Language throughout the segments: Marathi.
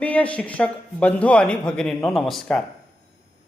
माननीय शिक्षक बंधू आणि भगिनींनो नमस्कार.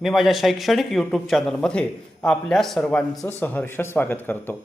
मी माझ्या शैक्षणिक यूट्यूब चॅनलमध्ये आपल्या सर्वांचं सहर्ष स्वागत करतो.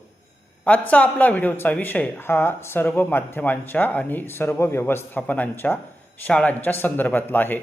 आजचा आपला व्हिडिओचा विषय हा सर्व माध्यमांच्या आणि सर्व व्यवस्थापनांच्या शाळांच्या संदर्भातला आहे.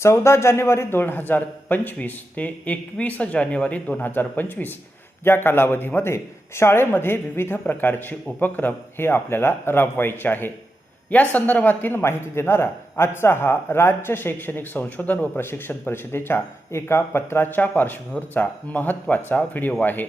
चौदा जानेवारी दोन हजार पंचवीस ते एकवीस जानेवारी दोन हजार पंचवीस या कालावधीमध्ये शाळेमध्ये विविध प्रकारचे उपक्रम हे आपल्याला राबवायचे आहे. या संदर्भातील माहिती देणारा आजचा हा राज्य शैक्षणिक संशोधन व प्रशिक्षण परिषदेच्या एका पत्राच्या पार्श्वभूमीवरचा महत्त्वाचा व्हिडिओ आहे.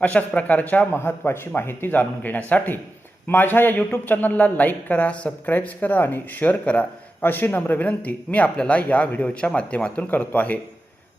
अशाच प्रकारच्या महत्त्वाची माहिती जाणून घेण्यासाठी माझ्या या यूट्यूब चॅनलला लाईक करा सबस्क्राईब करा आणि शेअर करा अशी नम्र विनंती मी आपल्याला या व्हिडिओच्या माध्यमातून करतो आहे.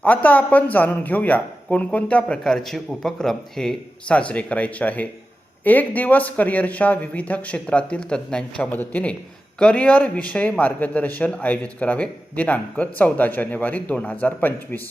आता आपण जाणून घेऊया कोणकोणत्या प्रकारचे उपक्रम हे साजरे करायचे आहे. एक दिवस करिअरच्या विविध क्षेत्रातील तज्ज्ञांच्या मदतीने करिअर विषय मार्गदर्शन आयोजित करावे दिनांक चौदा जानेवारी दोन हजार पंचवीस.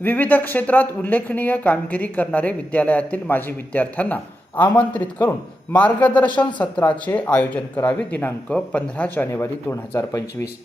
विविध क्षेत्रात उल्लेखनीय कामगिरी करणारे विद्यालयातील माजी विद्यार्थ्यांना आमंत्रित करून मार्गदर्शन सत्राचे आयोजन करावे दिनांक पंधरा जानेवारी दोन हजार पंचवीस.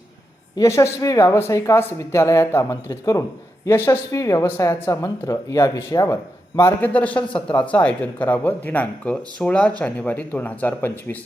यशस्वी व्यावसायिकास विद्यालयात आमंत्रित करून यशस्वी व्यवसायाचा मंत्र या विषयावर मार्गदर्शन सत्राचं आयोजन करावं दिनांक सोळा जानेवारी दोन हजार पंचवीस.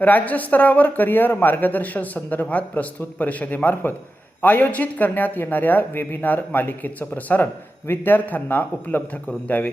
राज्यस्तरावर करिअर मार्गदर्शन संदर्भात प्रस्तुत परिषदेमार्फत आयोजित करण्यात येणाऱ्या वेबिनार मालिकेचं प्रसारण विद्यार्थ्यांना उपलब्ध करून द्यावे.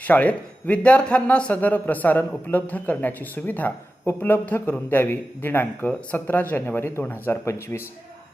शाळेत विद्यार्थ्यांना सदर प्रसारण उपलब्ध करण्याची सुविधा उपलब्ध करून द्यावी दिनांक सतरा जानेवारी दोन हजार पंचवीस.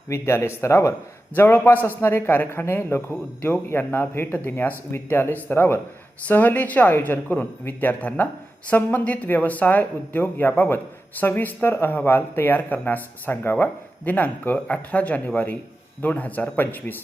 विद्यालय स्तरावर जवळपास असणारे कारखाने लघु उद्योग यांना भेट देण्यास विद्यालय स्तरावर सहलीचे आयोजन करून विद्यार्थ्यांना संबंधित व्यवसाय उद्योग याबाबत सविस्तर अहवाल तयार करण्यास सांगावा. दिनांक अठरा जानेवारी दोन हजार पंचवीस.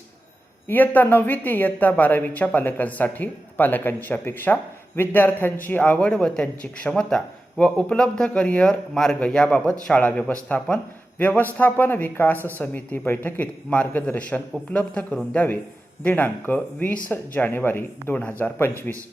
इयत्ता नववी ते इयत्ता बारावीच्या पालकांसाठी पालकांची अपेक्षा विद्यार्थ्यांची आवड व त्यांची क्षमता व उपलब्ध करिअर मार्ग याबाबत शाळा व्यवस्थापन व्यवस्थापन विकास समिती बैठकीत मार्गदर्शन उपलब्ध करून द्यावे. दिनांक वीस जानेवारी दोन हजार पंचवीस.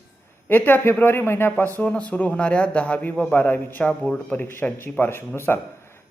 येत्या फेब्रुवारी महिन्यापासून सुरू होणाऱ्या दहावी व बारावीच्या बोर्ड परीक्षांची पार्श्वनुसार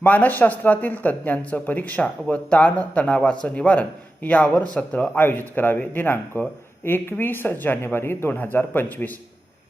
मानसशास्त्रातील तज्ज्ञांचं परीक्षा व ताण तणावाचं निवारण यावर सत्र आयोजित करावे. दिनांक एकवीस जानेवारी दोन हजार पंचवीस.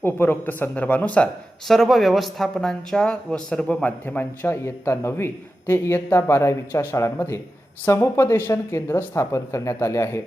उपरोक्त संदर्भानुसार सर्व व्यवस्थापनांच्या व सर्व माध्यमांच्या इयत्ता नववी ते इयत्ता बारावीच्या शाळांमध्ये समुपदेशन केंद्र स्थापन करण्यात आले आहे.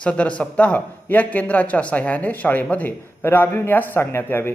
सदर सप्ताह या केंद्राच्या सहाय्याने शाळेमध्ये राबविण्यास सांगण्यात यावे.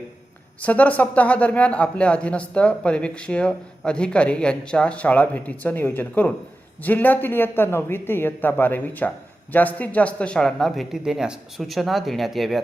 सदर सप्ताहादरम्यान आपल्या अधीनस्थ पर्यवेक्षीय अधिकारी यांच्या शाळा भेटीचं नियोजन करून जिल्ह्यातील इयत्ता नववी ते इयत्ता बारावीच्या जास्तीत जास्त शाळांना भेटी देण्यास सूचना देण्यात याव्यात.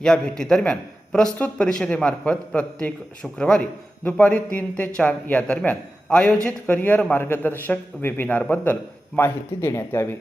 या भेटीदरम्यान प्रस्तुत परिषदेमार्फत प्रत्येक शुक्रवारी दुपारी तीन ते चार या दरम्यान आयोजित करिअर मार्गदर्शक वेबिनारबद्दल माहिती देण्यात यावी.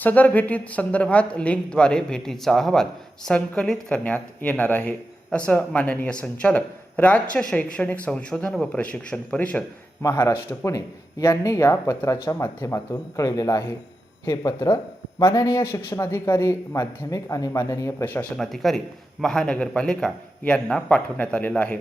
सदर भेटीत संदर्भात लिंकद्वारे भेटीचा अहवाल संकलित करण्यात येणार आहे असं माननीय संचालक राज्य शैक्षणिक संशोधन व प्रशिक्षण परिषद महाराष्ट्र पुणे यांनी या पत्राच्या माध्यमातून कळवलेलं आहे. हे पत्र माननीय शिक्षणाधिकारी माध्यमिक आणि माननीय प्रशासन अधिकारी महानगरपालिका यांना पाठवण्यात आलेलं आहे.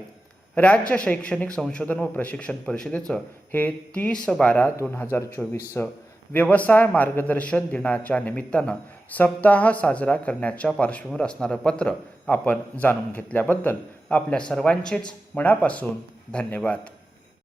राज्य शैक्षणिक संशोधन व प्रशिक्षण परिषदेचं हे तीस बारा दोन हजार चोवीसचं व्यवसाय मार्गदर्शन दिनाच्या निमित्तानं सप्ताह साजरा करण्याच्या पार्श्वभूमीवर असणारं पत्र आपण जाणून घेतल्याबद्दल आपल्या सर्वांचेच मनापासून धन्यवाद.